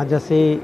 ਅੱਜ ਅਸੀਂ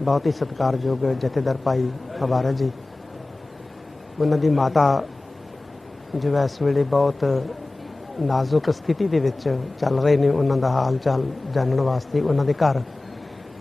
ਬਹੁਤ ਹੀ ਸਤਿਕਾਰਯੋਗ ਜਥੇਦਾਰ ਭਾਈ ਹਵਾਰਾ ਜੀ, ਉਹਨਾਂ ਦੀ ਮਾਤਾ ਜੋ ਇਸ ਵੇਲੇ ਬਹੁਤ ਨਾਜ਼ੁਕ ਸਥਿਤੀ ਦੇ ਵਿੱਚ ਚੱਲ ਰਹੇ ਨੇ, ਉਹਨਾਂ ਦਾ ਹਾਲ ਚਾਲ ਜਾਣਨ ਵਾਸਤੇ ਉਹਨਾਂ ਦੇ ਘਰ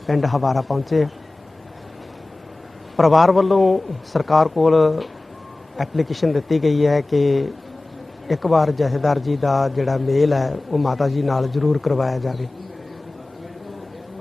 ਪਿੰਡ ਹਵਾਰਾ ਪਹੁੰਚੇ ਪਰਿਵਾਰ ਵੱਲੋਂ ਸਰਕਾਰ ਕੋਲ ਐਪਲੀਕੇਸ਼ਨ ਦਿੱਤੀ ਗਈ ਹੈ ਕਿ ਇੱਕ ਵਾਰ ਜਥੇਦਾਰ ਜੀ ਦਾ ਜਿਹੜਾ ਮੇਲ ਹੈ, ਉਹ ਮਾਤਾ ਜੀ ਨਾਲ ਜ਼ਰੂਰ ਕਰਵਾਇਆ ਜਾਵੇ।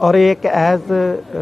ਔਰ ਇਹ ਇੱਕ ਐਜ਼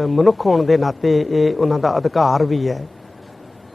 ਮਨੁੱਖ ਹੋਣ ਦੇ ਨਾਤੇ ਇਹ ਉਹਨਾਂ ਦਾ ਅਧਿਕਾਰ ਵੀ ਹੈ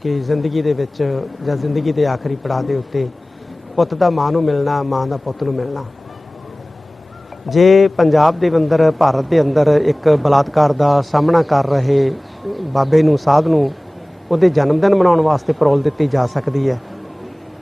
ਕਿ ਜ਼ਿੰਦਗੀ ਦੇ ਵਿੱਚ ਜਾਂ ਜ਼ਿੰਦਗੀ ਦੇ ਆਖਰੀ ਪੜਾਅ ਦੇ ਉੱਤੇ ਪੁੱਤ ਦਾ ਮਾਂ ਨੂੰ ਮਿਲਣਾ, ਮਾਂ ਦਾ ਪੁੱਤ ਨੂੰ ਮਿਲਣਾ। ਜੇ ਪੰਜਾਬ ਦੇ ਅੰਦਰ, ਭਾਰਤ ਦੇ ਅੰਦਰ ਇੱਕ ਬਲਾਤਕਾਰ ਦਾ ਸਾਹਮਣਾ ਕਰ ਰਹੇ ਬਾਬੇ ਨੂੰ, ਸਾਧ ਨੂੰ, ਉਹਦੇ ਜਨਮ ਦਿਨ ਮਨਾਉਣ ਵਾਸਤੇ ਪਰੋਲ ਦਿੱਤੀ ਜਾ ਸਕਦੀ ਹੈ।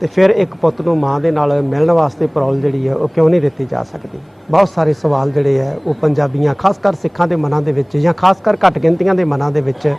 ਤੇ ਫਿਰ ਇੱਕ ਪੁੱਤ ਨੂੰ ਮਾਂ ਦੇ ਨਾਲ ਮਿਲਣ ਵਾਸਤੇ ਪਰੋਲ ਜਿਹੜੀ ਹੈ ਉਹ ਕਿਉਂ ਨਹੀਂ ਦਿੱਤੀ ਜਾ ਸਕਦੀ? ਬਹੁਤ ਸਾਰੇ ਸਵਾਲ ਜਿਹੜੇ ਹੈ ਉਹ ਪੰਜਾਬੀਆਂ, ਖਾਸ ਕਰ ਸਿੱਖਾਂ ਦੇ ਮਨਾਂ ਦੇ ਵਿੱਚ ਜਾਂ ਖਾਸ ਕਰ ਘੱਟ ਗਿਣਤੀਆਂ ਦੇ ਮਨਾਂ ਦੇ ਵਿੱਚ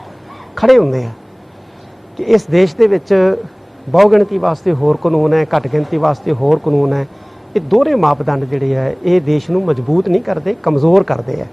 ਖੜੇ ਹੁੰਦੇ ਆ ਕਿ ਇਸ ਦੇਸ਼ ਦੇ ਵਿੱਚ ਬਹੁ ਗਿਣਤੀ ਵਾਸਤੇ ਹੋਰ ਕਾਨੂੰਨ ਹੈ, ਘੱਟ ਗਿਣਤੀ ਵਾਸਤੇ ਹੋਰ ਕਾਨੂੰਨ ਹੈ, ਇਹ ਦੋਹਰੇ ਮਾਪਦੰਡ ਜਿਹੜੇ ਹੈ ਇਹ ਦੇਸ਼ ਨੂੰ ਮਜ਼ਬੂਤ ਨਹੀਂ ਕਰਦੇ, ਕਮਜ਼ੋਰ ਕਰਦੇ ਆ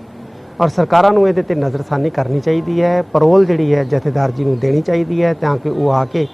ਔਰ ਸਰਕਾਰਾਂ ਨੂੰ ਇਹਦੇ ਤੇ ਨਜ਼ਰਸਾਨੀ ਕਰਨੀ ਚਾਹੀਦੀ ਹੈ, ਪਰੋਲ ਜਿਹੜੀ ਹੈ ਜਥੇਦਾਰ ਜੀ ਨੂੰ ਦੇਣੀ ਚਾਹੀਦੀ ਹੈ ਤਾਂ ਕਿ ਉਹ ਆ ਕੇ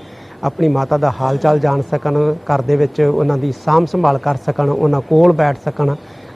ਆਪਣੀ ਮਾਤਾ ਦਾ ਹਾਲ ਚਾਲ ਜਾਣ ਸਕਣ, ਘਰ ਦੇ ਵਿੱਚ ਉਹਨਾਂ ਦੀ ਸਾਂਭ ਸੰਭਾਲ ਕਰ ਸਕਣ, ਉਹਨਾਂ ਕੋਲ ਬੈਠ ਸਕਣ,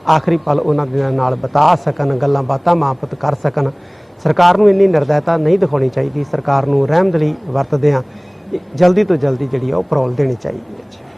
ਆਖਰੀ ਪਲ ਉਹਨਾਂ ਦੇ ਨਾਲ ਬਿਤਾ ਸਕਣ, ਗੱਲਾਂ ਬਾਤਾਂ ਮਾਪਤ ਕਰ ਸਕਣ। ਸਰਕਾਰ ਨੂੰ ਇੰਨੀ ਨਿਰਦੈਤਾ ਨਹੀਂ ਦਿਖਾਉਣੀ ਚਾਹੀਦੀ। ਸਰਕਾਰ ਨੂੰ ਰਹਿਮਦਲੀ ਵਰਤਦਿਆਂ ਜਲਦੀ ਤੋਂ ਜਲਦੀ ਜਿਹੜੀ ਆ ਉਹ ਪਰੋਲ ਦੇਣੀ ਚਾਹੀਦੀ ਹੈ